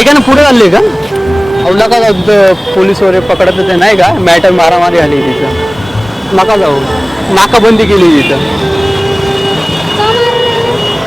ऐका ना पुढे चालले का? अवला का जाऊ तिथं पोलीस वगैरे पकडत होते नाही का? मॅटर मारामारी आली तिथं. नका जाऊ. नाकाबंदी केली तिथं.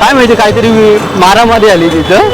काय माहिती काहीतरी मारामारी आली तिथं.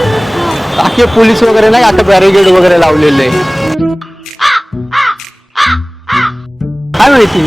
अख्खे पोलीस वगैरे नाही आता बॅरिगेड वगैरे लावलेले. काय माहिती?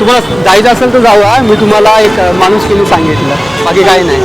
तुम्हाला जायचं असेल तर जाऊ मी तुम्हाला एक माणूस केली सांगितलं. बाकी काही नाही.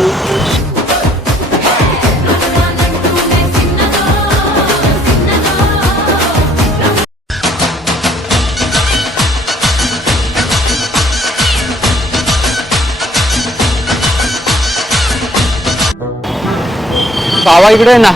बाबा इकडे ना.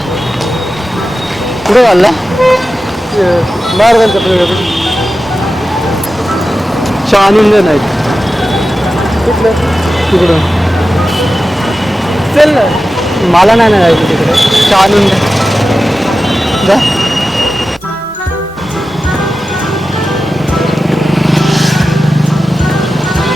कुठे चालला. महाराजांच्या शहानिंद नाहीत कुठलं? तिकडं. चल ना. मला नाही ना जायचं तिकडे. शहानिंद जा.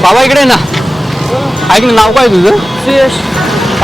बाबा इकडे ना. ऐक ना नाव काय तुझं?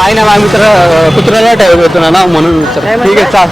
काय नाही माझ्या मित्र? कुत्र्याला ठेवायचं होतं ना नाव म्हणून विचार. ठीक आहे चाल.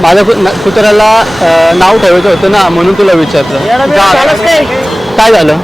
माझ्या कु- कुत्र्याला अं, नाव ठेवायचं होतं ना म्हणून तुला विचारलं. जा. काय झालं?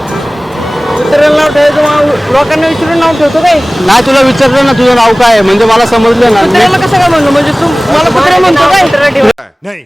नाव ठेवायचं लोकांना विचारून नाव ठेवतो काय? नाही तुला विचारलं ना तुझं नाव काय आहे. म्हणजे मला समजलं ना. कुत्र्याला कसं काय म्हणलं? म्हणजे तू मला कुत्रा म्हणतो काय?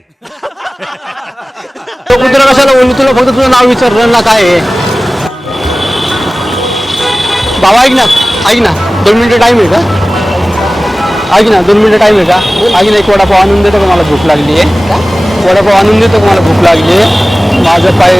तो कुत्रा कशाला बोललो तुला फक्त तुझं नाव विचारलं ना काय आहे. बाबा ऐक ना. ऐक ना. दोन मिनिटं टाईम आहे का? ऐक ना दोन मिनिटं टाईम आहे का? ऐक ना एक वडापाव आणून देतो का मला भूक लागली आहे. वडापाव आणून देतो का मला भूक लागली आहे. माझं काय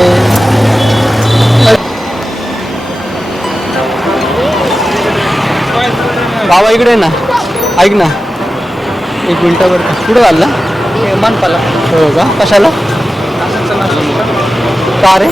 बाबा इकडे आहे ना. ऐक ना. एक मिनिटावर कुठं चालला? मनपाला. हो का? कशाला? का रे?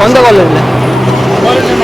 कोणत्या कॉलेजला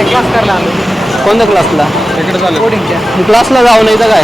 क्लास करायला कोणत्या क्लासला कोडिंगच्या क्लासला जावं नाही तर काय?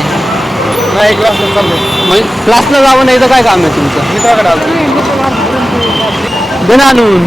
नाही क्लासला चाललो म्हणजे क्लासला जावं नाही तर काय काम आहे तुमचं? मित्राकडे आलो. दे ना आणून.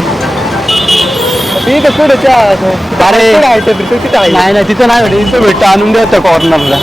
ठीक आहे पुढे अरे. आहे नाही नाही तिथं नाही भेटत. इथं भेटतं. आणून दे त्या कॉर्नरला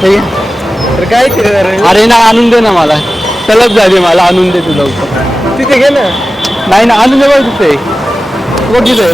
ठीक आहे? तर काय केलं अरे ना आणून दे ना मला. तलब झाली मला. आणून दे तुला लवकर. तिथे गेलं नाही ना आणून दे बघ तिथे. बघ तिथे.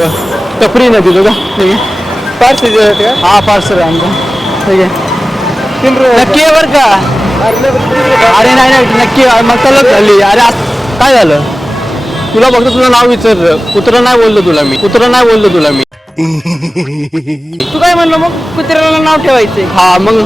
टपरी ना तिथं. का ठीक आहे? पार्सल का हा पार्सल आहे आमचा ठीक आहे तीन नक्की आहे बरं का अरे नाही नाही नक्की मग झाली अरे आज काय झालं तुला फक्त तुझं नाव विचारलं कुत्रं नाही बोललो तुला मी कुत्रं नाही बोललो तुला मी तू काय म्हणलं मग कुत्र्याला नाव ठेवायचे हा मग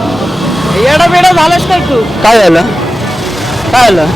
येडा बेडा झालास काय तू काय झालं काय झालं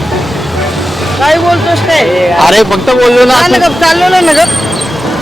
काय बोलतोस काय अरे फक्त बोललो ना चाललो ना गप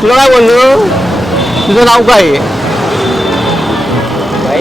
तुला काय बोललो तुझं नाव काय आहे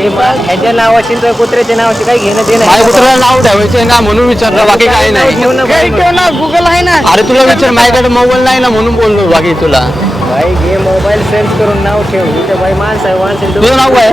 ह्याच्या नावाशी तर कुत्र्याच्या नावाशी काही घेणं देणं माझ्या कुत्र्याला नाव ठेवायचं आहे ना म्हणून विचारलं बाकी काय नाही ठेव ना गुगल आहे ना. अरे तुला विचार माझ्याकडे मोबाईल नाही ना म्हणून बोललो बाकी तुला. भाई घे मोबाईल सर्च करून नाव ठेव. इथं भाई माणसं आहे माणसं तुझं नाव काय?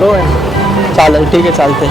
दोन. चालेल ठीक आहे चालतंय.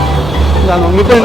मी पण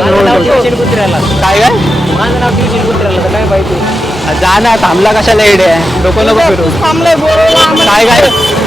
कुत्र्याला. काय काय? माझं नाव ट्युशन कुत्र्याला तर काय पाहिजे जा ना थांबला कशाला येडे आहे? डोकं नको फिरू. थांबलंय काय काय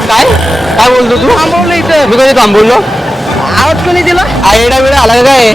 काय? काय बोलतो तू? थांबवलं इथं. मी कधी थांबवलो? आवाज कोणी दिला? आ येडा वेळा आला का काय?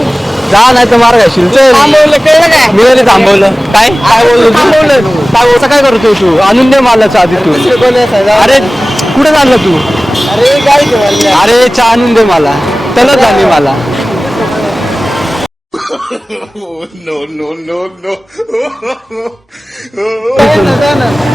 जा नाही तर मार घाशील चल थांबवलं कळलं काय? मी थांबवलं. काय? काय बोललो तू? थांबवलं. काय बोलता? काय करतो तू? आणून दे मला चहा आधी तू अरे कुठे चाललं तू? अरे काय अरे चहा आणून दे मला. तलच झाली मला. No no no no.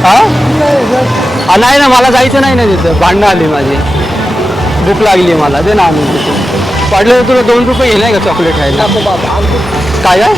हा? आ, नाही ना मला जायचं नाही ना तिथं. भांडणं आली माझी. भूक लागली मला. दे ना आणून तिथं वाटलं तर तुला दोन रुपये नाही का चॉकलेट खायला? काय काय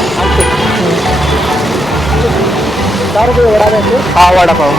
हा वडापाव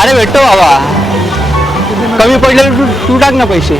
अरे भेटतो बाबा. कमी पडले तू तू टाक ना पैसे.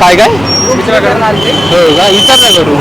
काय काय? हो का? विचार ना करू.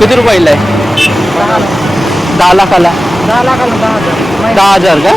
किती रुपयाला आहे दहा लाखाला. दहा लाखाला दहा हजार. दहा हजार का?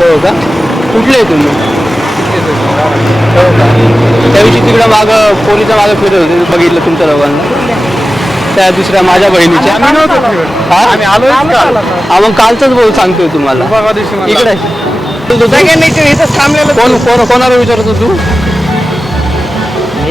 हो का? कुठले आहे तुम्ही? हो का? त्या दिवशी तिकडं मागं पोलीच्या मागं फिरत होते बघितलं तुमच्या दोघांना. त्या दुसऱ्या माझ्या बहिणीच्या. हा? आलो हा मग कालचाच बोल सांगतोय तुम्हाला. इकडे. तू- सगळ्यांनी थांबलेलं कोण कोण कोणाला विचारतो तू?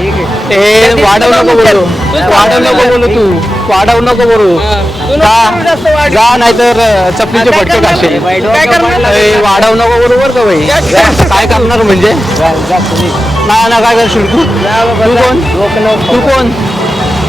ए वाढव नको बोलू. वाढव नको बोलू तू. वाढव नको बोलू. जा. जा नाहीतर चपलीचे फटके? ए, वाढव नको बोलू बरं का बाई. काय करणार म्हणजे? ना ना काय करशील तू? तू कोण? तू कोण?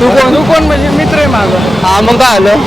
तू कोण? तू कोण म्हणजे? मित्र आहे माझा. हा मग काय आलं?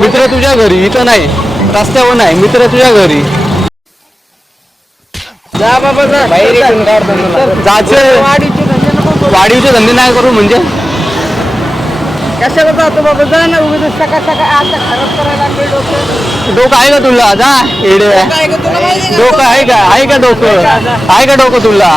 मित्र तुझ्या घरी इथं नाही. रस्त्यावर नाही. मित्र तुझ्या घरी. जा बाबा जा. जायचं. वाढीचे. वाढीवचे धंदे नाही करू म्हणजे? कशाला जातो बाबा? जा ना उगाच सकाळ सकाळ आता खराब करायला लागले डोकं. डोकं आहे का तुला? जा काय तुला माहिती का? डोकं आहे का? आहे का डोकं? आहे का डोकं तुला?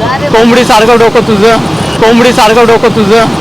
जा रे कोंबडी सारखं डोकं तुझं. कोंबडी सारखं डोकं तुझं.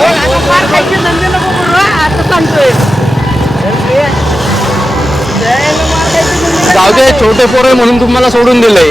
आता फार खायचे धंदे नको करू, हा. आता सांगतोय जायला मार खायचे धंदे नको जाऊ दे. छोटे पोरे म्हणून तुम्हाला सोडून दिलंय.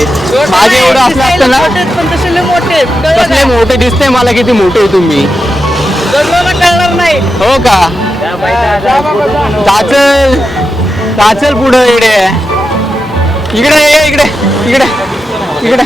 माझे एवढं असलं असतं ना. पण तसे मोठे. कळलं कसले का? मोठे दिसते मला किती मोठे आहे तुम्ही. जन्माला कळणार नाही. हो का. चाचल चाचल पुढं इकडे. इकडे ये इकडे इकडे इकडे.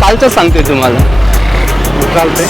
कालच सांगते तुम्हाला. चालतंय.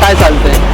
काय चालतंय?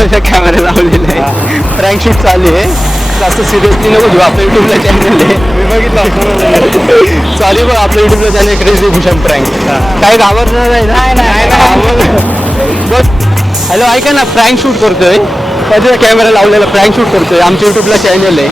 कॅमेरा लावलेला आहे. प्रँक शूट चालू आहे. जास्त सिरियसली नको घेऊ आपल्या युट्यूबला चॅनल आहे. मी बघितलं चालू बघ आपल्या युट्यूबला चॅनल क्रेझी भूषण प्रँक काय घाबरणार बस. हॅलो ऐका ना प्रँक शूट करतोय. कधी कॅमेरा लावलेला प्रँक शूट करतोय. आमच्या युट्यूबला चॅनल आहे.